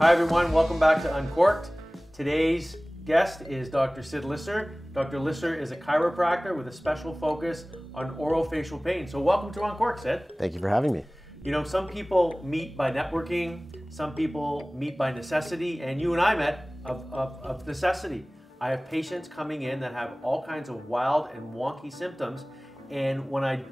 Hi everyone, welcome back to Uncorked. Today's guest is Dr. Sid Lisser. Dr. Lisser is a chiropractor with a special focus on oral facial pain. So welcome to Uncorked, Sid. Thank you for having me. You know, some people meet by networking, some people meet by necessity, and you and I met of, of, of necessity. I have patients coming in that have all kinds of wild and wonky symptoms, and when I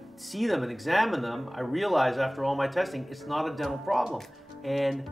see them and examine them, I realize after all my testing, it's not a dental problem. And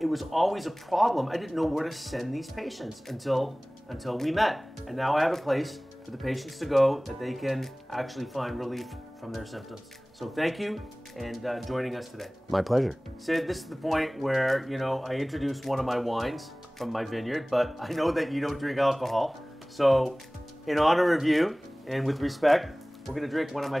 it was always a problem. I didn't know where to send these patients until until we met. And now I have a place for the patients to go that they can actually find relief from their symptoms. So thank you and uh, joining us today. My pleasure. Sid, this is the point where, you know, I introduce one of my wines from my vineyard, but I know that you don't drink alcohol. So in honor of you and with respect, we're gonna drink one of my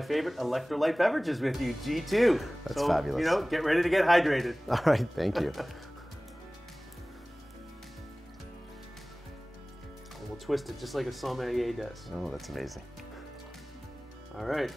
favorite electrolyte beverages with you, G2. That's so, fabulous. You know, get ready to get hydrated. All right, thank you. twist it just like a sommelier does. oh, that's amazing. All right.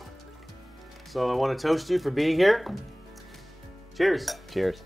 So I want to toast you for being here. Cheers. Cheers.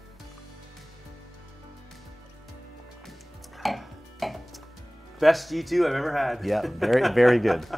Best G2 I've ever had. Yeah, very, very good.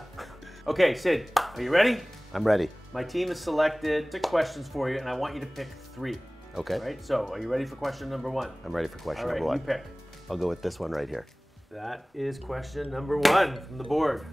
Okay, Sid, are you ready? I'm ready. My team has selected six questions for you, and I want you to pick three. Okay. All right. So, are you ready for question number one? I'm ready for question All right, number one. you pick. I'll go with this one right here. That is question number one from the board.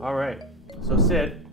All right. So, Sid,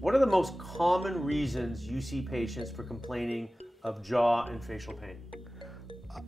what are the most common reasons you see patients for complaining of jaw and facial pain?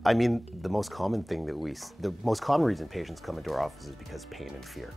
I mean, the most common thing that we, the most common reason patients come into our office is because pain and fear.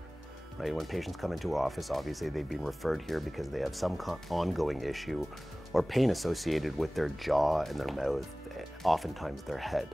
Right? When patients come into our office, obviously they've been referred here because they have some ongoing issue or pain associated with their jaw and their mouth, eh, oftentimes their head.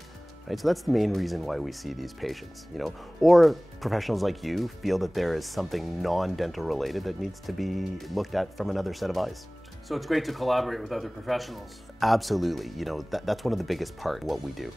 Right? So that's the main reason why we see these patients, you know. Or professionals like you feel that there is something non-dental related that needs to be looked at from another set of eyes. So, it's great to collaborate with other professionals. Absolutely. You know, that, that's one of the biggest part of what we do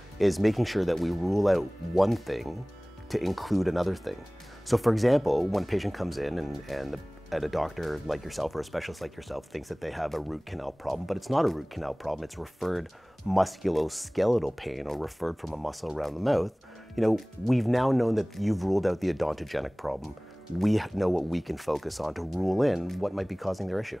is making sure that we rule out one thing to include another thing. So for example, when a patient comes in and, and, the, and a doctor like yourself or a specialist like yourself thinks that they have a root canal problem, but it's not a root canal problem, it's referred musculoskeletal pain or referred from a muscle around the mouth, you know, we've now known that you've ruled out the odontogenic problem. We know what we can focus on to rule in what might be causing their issue.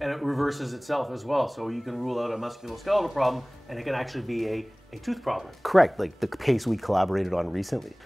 And it reverses itself as well. So, you can rule out a musculoskeletal problem, and it can actually be a, a tooth problem. Correct, like the case we collaborated on recently.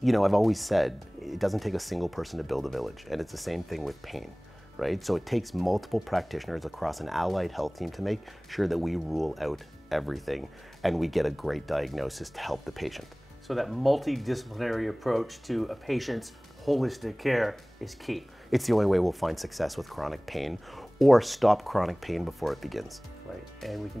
You know, I've always said it doesn't take a single person to build a village, and it's the same thing with pain, right? So it takes multiple practitioners across an allied health team to make sure that we rule out everything and we get a great diagnosis to help the patient. So, that multidisciplinary approach to a patient's holistic care is key. It's the only way we'll find success with chronic pain or stop chronic pain before it begins. Right. And we can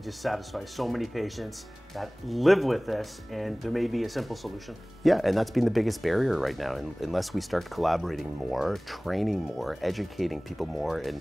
just satisfy so many patients that live with this, and there may be a simple solution. Yeah, and that's been the biggest barrier right now. And unless we start collaborating more, training more, educating people more, and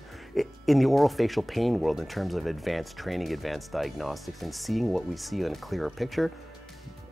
in the oral facial pain world, in terms of advanced training, advanced diagnostics, and seeing what we see in a clearer picture,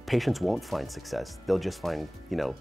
patients won't find success. They'll just find, you know,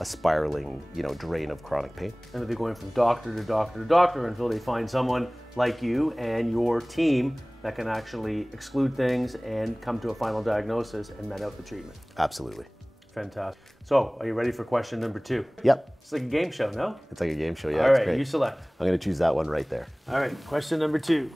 a spiraling, you know, drain of chronic pain. And they'll be going from doctor to doctor to doctor until they find someone like you and your team that can actually exclude things and come to a final diagnosis and met out the treatment. Absolutely. Fantastic. So, are you ready for question number two? Yep. It's like a game show, no? It's like a game show. Yeah. All right, you select. I'm going to choose that one right there. All right, question number two.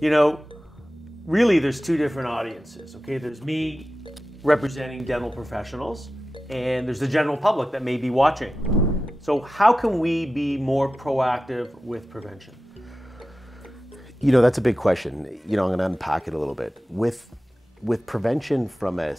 You know, really, there's two different audiences, okay? There's me representing dental professionals, and there's the general public that may be watching. So, how can we be more proactive with prevention? You know, that's a big question. You know, I'm to unpack it a little bit. With with prevention from a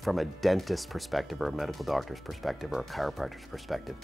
from a dentist perspective or a medical doctor's perspective or a chiropractor's perspective,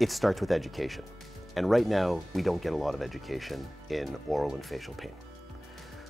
it starts with education. And right now, we don't get a lot of education in oral and facial pain.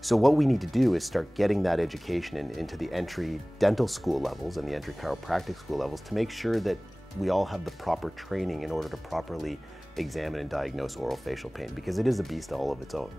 So what we need to do is start getting that education in, into the entry dental school levels and the entry chiropractic school levels to make sure that we all have the proper training in order to properly examine and diagnose oral facial pain because it is a beast all of its own.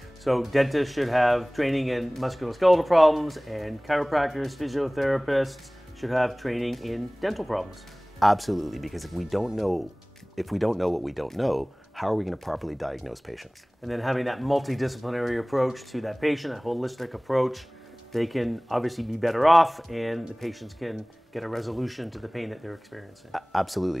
So dentists should have training in musculoskeletal problems, and chiropractors, physiotherapists should have training in dental problems. Absolutely, because if we don't know, if we don't know what we don't know, how are we going to properly diagnose patients? And then having that multidisciplinary approach to that patient, that holistic approach, they can obviously be better off and the patients can get a resolution to the pain that they're experiencing. Absolutely,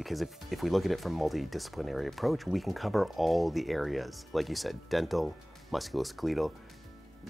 because if, if we look at it from multidisciplinary approach, we can cover all the areas, like you said, dental, musculoskeletal,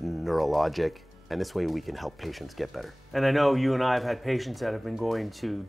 neurologic, and this way we can help patients get better. And I know you and I have had patients that have been going to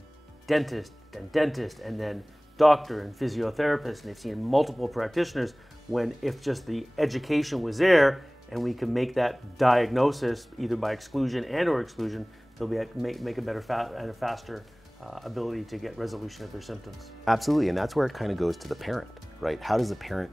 dentist and dentist and then doctor and physiotherapist and they've seen multiple practitioners when if just the education was there and we can make that diagnosis either by exclusion and or exclusion, they'll be make, make a better and a faster uh, ability to get resolution of their symptoms. Absolutely, and that's where it kind of goes to the parent, right? How does the parent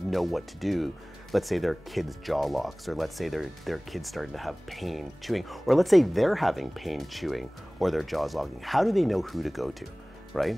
know what to do? Let's say their kid's jaw locks, or let's say their, their kid's starting to have pain chewing, or let's say they're having pain chewing or their jaw's locking. How do they know who to go to, right?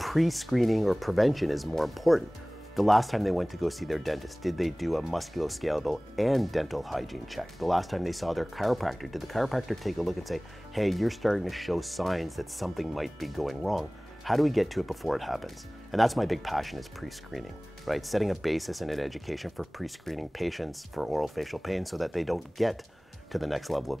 Pre-screening or prevention is more important the last time they went to go see their dentist, did they do a musculoskeletal and dental hygiene check? The last time they saw their chiropractor, did the chiropractor take a look and say, hey, you're starting to show signs that something might be going wrong? How do we get to it before it happens? And that's my big passion is pre-screening, right? Setting a basis and an education for pre-screening patients for oral facial pain so that they don't get to the next level of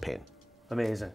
pain. Amazing.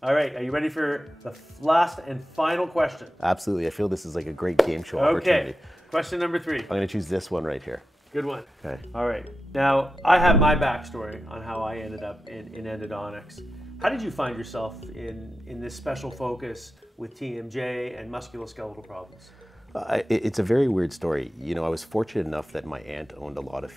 All right, are you ready for the last and final question? Absolutely. I feel this is like a great game show okay. opportunity. Question number three. I'm going to choose this one right here. Good one. Okay. All right. Now, I have my backstory on how I ended up in, in endodontics. How did you find yourself in, in this special focus with TMJ and musculoskeletal problems? Uh, it, it's a very weird story. You know, I was fortunate enough that my aunt owned a lot of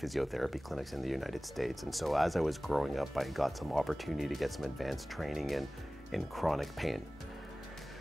physiotherapy clinics in the United States. And so as I was growing up, I got some opportunity to get some advanced training in, in chronic pain.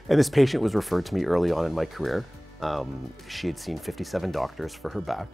And this patient was referred to me early on in my career. Um, she had seen 57 doctors for her back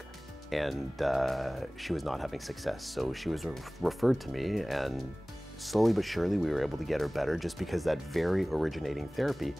and uh, she was not having success. So she was re referred to me and slowly but surely we were able to get her better just because that very originating therapy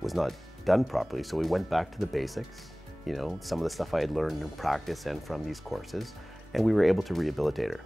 was not done properly. So we went back to the basics, you know, some of the stuff I had learned in practice and from these courses, and we were able to rehabilitate her.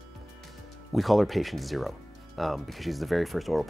We call her patient zero um, because she's the very first oral,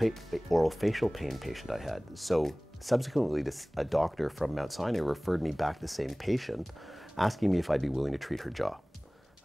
oral facial pain patient I had. So Subsequently, this, a doctor from Mount Sinai referred me back the same patient, asking me if I'd be willing to treat her jaw.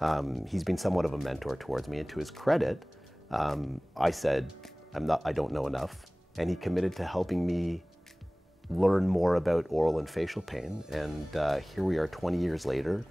Um, he's been somewhat of a mentor towards me, and to his credit, um, I said, I'm not, I don't know enough, and he committed to helping me learn more about oral and facial pain. And uh, here we are 20 years later,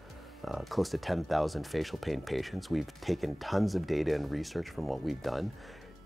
uh, close to 10,000 facial pain patients. We've taken tons of data and research from what we've done,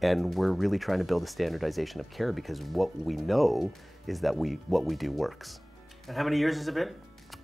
and we're really trying to build a standardization of care because what we know is that we what we do works. And how many years has it been?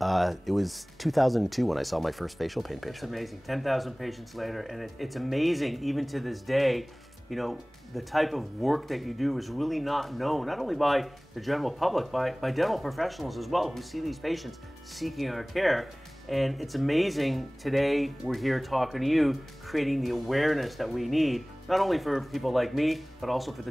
Uh, it was 2002 when I saw my first facial pain patient. That's amazing. 10,000 patients later, and it, it's amazing even to this day. You know, the type of work that you do is really not known, not only by the general public, by, by dental professionals as well, who see these patients seeking our care. And it's amazing today we're here talking to you, creating the awareness that we need, not only for people like me, but also for the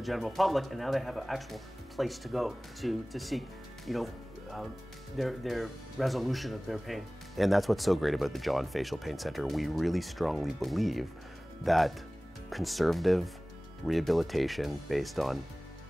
general public. And now they have an actual place to go to, to seek, you know, um, their, their resolution of their pain. And that's what's so great about the Jaw and Facial Pain Center. We really strongly believe that conservative rehabilitation based on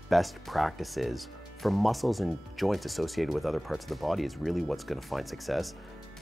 best practices for muscles and joints associated with other parts of the body is really what's going to find success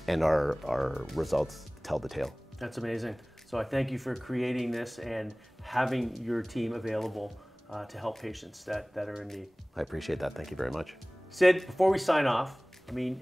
and our, our results tell the tale. That's amazing. So I thank you for creating this and having your team available uh, to help patients that, that are in need. I appreciate that. Thank you very much. Sid, before we sign off, I mean,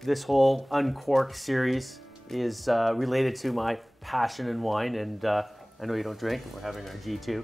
this whole Uncork series is uh, related to my passion in wine, and uh, I know you don't drink, and we're having our G2.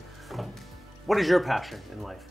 What is your passion in life?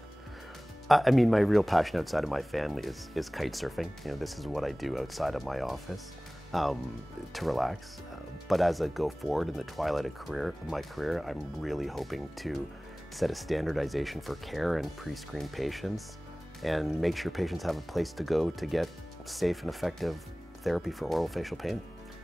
I mean, my real passion outside of my family is, is kite surfing. You know, this is what I do outside of my office um, to relax. Uh, but as I go forward in the twilight of career, my career, I'm really hoping to set a standardization for care and pre-screen patients, and make sure patients have a place to go to get safe and effective therapy for oral facial pain.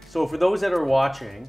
So for those that are watching,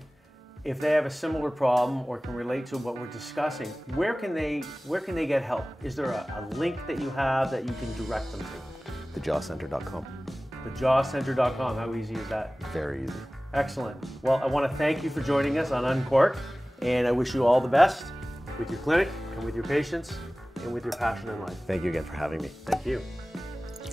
if they have a similar problem or can relate to what we're discussing, where can they where can they get help? Is there a, a link that you have that you can direct them to? Thejawcenter.com. Thejawcenter.com. How easy is that? Very easy. Excellent. Well, I want to thank you for joining us on Uncork, and I wish you all the best with your clinic and with your patients and with your passion in life. Thank you again for having me. Thank you.